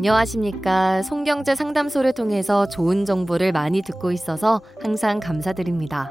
안녕하십니까. 송경제 상담소를 통해서 좋은 정보를 많이 듣고 있어서 항상 감사드립니다.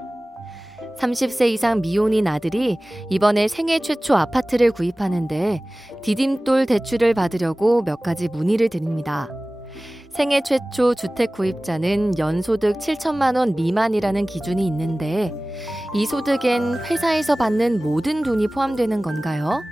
30세 이상 미혼인 아들이 이번에 생애 최초 아파트를 구입하는데 디딤돌 대출을 받으려고 몇 가지 문의를 드립니다. 생애 최초 주택 구입자는 연소득 7천만 원 미만이라는 기준이 있는데 이 소득엔 회사에서 받는 모든 돈이 포함되는 건가요?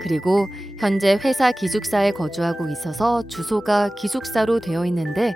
그리고 현재 회사 기숙사에 거주하고 있어서 주소가 기숙사로 되어 있는데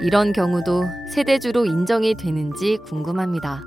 이런 경우도 세대주로 인정이 되는지 궁금합니다.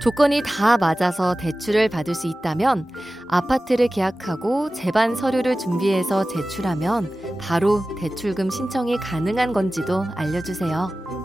조건이 다 맞아서 대출을 받을 수 있다면 아파트를 계약하고 재반 서류를 준비해서 제출하면 바로 대출금 신청이 가능한 건지도 알려주세요.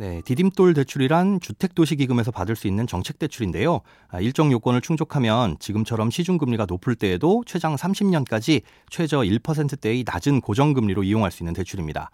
네, 디딤돌 대출이란 주택도시기금에서 받을 수 있는 정책 대출인데요. 아, 일정 요건을 충족하면 지금처럼 시중금리가 높을 때에도 최장 30년까지 최저 1%대의 낮은 고정금리로 이용할 수 있는 대출입니다.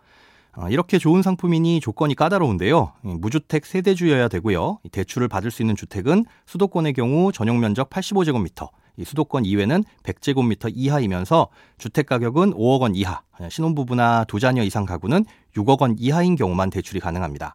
어, 이렇게 좋은 상품이니 조건이 까다로운데요. 무주택 세대주여야 되고요. 대출을 받을 수 있는 주택은 수도권의 경우 전용 면적 85제곱미터, 수도권 이외는 100제곱미터 이하이면서 주택 가격은 5억 원 이하, 신혼부부나 두 자녀 이상 가구는 6억 원 이하인 경우만 대출이 가능합니다.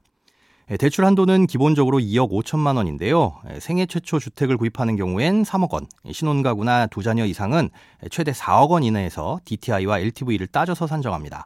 대출 한도는 기본적으로 2억 5천만 원인데요. 생애 최초 주택을 구입하는 경우엔 3억 원, 신혼가구나 두 자녀 이상은 최대 4억 원 이내에서 DTI와 LTV를 따져서 산정합니다.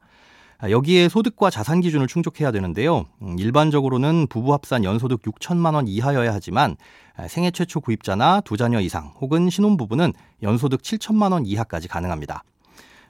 아, 여기에 소득과 자산 기준을 충족해야 되는데요. 음, 일반적으로는 부부 합산 연소득 6천만 원 이하여야 하지만 아, 생애 최초 구입자나 두 자녀 이상 혹은 신혼부부는 연소득 7천만 원 이하까지 가능합니다.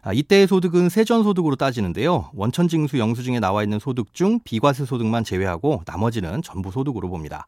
아, 이때의 소득은 세전 소득으로 따지는데요. 원천징수 영수증에 나와 있는 소득 중 비과세 소득만 제외하고 나머지는 전부 소득으로 봅니다.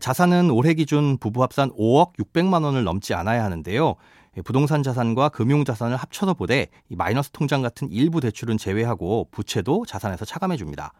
자산은 올해 기준 부부 합산 5억 600만 원을 넘지 않아야 하는데요. 부동산 자산과 금융 자산을 합쳐서 보되 마이너스 통장 같은 일부 대출은 제외하고 부채도 자산에서 차감해 줍니다.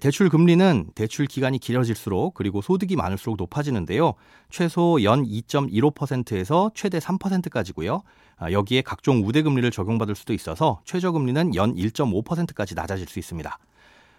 대출 금리는 대출 기간이 길어질수록 그리고 소득이 많을수록 높아지는데요. 최소 연 2.15%에서 최대 3%까지고요. 아, 여기에 각종 우대 금리를 적용받을 수도 있어서 최저 금리는 연 1.5%까지 낮아질 수 있습니다.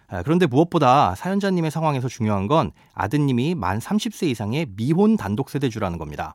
아, 그런데 무엇보다 사연자님의 상황에서 중요한 건 아드님이 만 30세 이상의 미혼 단독 세대주라는 겁니다.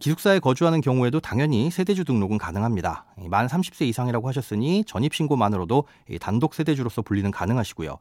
기숙사에 거주하는 경우에도 당연히 세대주 등록은 가능합니다. 만 30세 이상이라고 하셨으니 전입신고만으로도 단독 세대주로서 분리는 가능하시고요.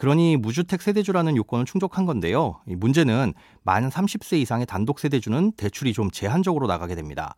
그러니 무주택 세대주라는 요건을 충족한 건데요. 문제는 만 30세 이상의 단독 세대주는 대출이 좀 제한적으로 나가게 됩니다.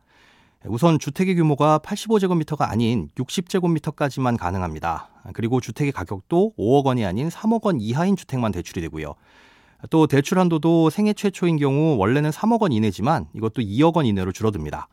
우선 주택의 규모가 85제곱미터가 아닌 60제곱미터까지만 가능합니다. 그리고 주택의 가격도 5억 원이 아닌 3억 원 이하인 주택만 대출이 되고요. 또 대출 한도도 생애 최초인 경우 원래는 3억 원 이내지만 이것도 2억 원 이내로 줄어듭니다.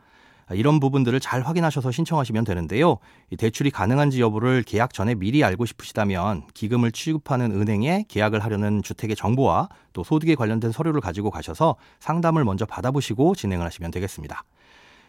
이런 부분들을 잘 확인하셔서 신청하시면 되는데요. 대출이 가능한지 여부를 계약 전에 미리 알고 싶으시다면 기금을 취급하는 은행에 계약을 하려는 주택의 정보와 또 소득에 관련된 서류를 가지고 가셔서 상담을 먼저 받아보시고 진행을 하시면 되겠습니다.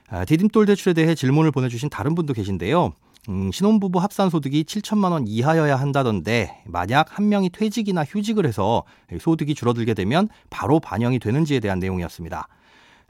아, 디딤돌 대출에 대해 질문을 보내주신 다른 분도 계신데요. 음, 신혼부부 합산 소득이 7천만 원 이하여야 한다던데 만약 한 명이 퇴직이나 휴직을 해서 소득이 줄어들게 되면 바로 반영이 되는지에 대한 내용이었습니다.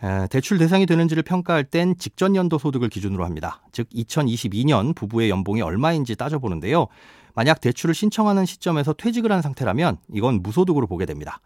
에, 대출 대상이 되는지를 평가할 땐 직전 연도 소득을 기준으로 합니다. 즉 2022년 부부의 연봉이 얼마인지 따져보는데요. 만약 대출을 신청하는 시점에서 퇴직을 한 상태라면 이건 무소득으로 보게 됩니다.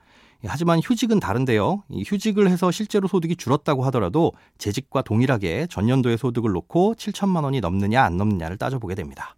예, 하지만 휴직은 다른데요. 휴직을 해서 실제로 소득이 줄었다고 하더라도 재직과 동일하게 전년도의 소득을 놓고 7천만 원이 넘느냐 안 넘느냐를 따져보게 됩니다.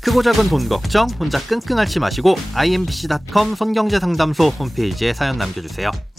크고 작은 돈 걱정 혼자 끙끙 앓지 마시고 imbc.com 손경제상담소 홈페이지에 사연 남겨주세요.